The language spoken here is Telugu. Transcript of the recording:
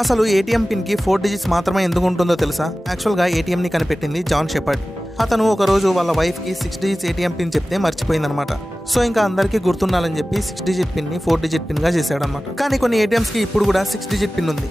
అసలు ఏటీఎం పిన్కి ఫోర్ డిజిట్స్ మాత్రమే ఎందుకు ఉంటుందో తెలుసా? యాక్చువల్గా ఏటీఎంని కనిపెట్టింది జాన్ షెపర్డ్ అతను ఒక రోజు వాళ్ళ వైఫ్కి సిక్స్ డిజిట్స్ ఏటీఎం పిన్ చెప్తే మర్చిపోయిందనమాట. సో ఇంకా అందరికీ గుర్తుండాలని చెప్పి సిక్స్ డిజిట్ పిన్ని ఫోర్ డిజిట్ పిన్గా చేశాడనమాట. కానీ కొన్ని ఏటీఎంస్కి ఇప్పుడు కూడా సిక్స్ డిజిట్ పిన్ ఉంది.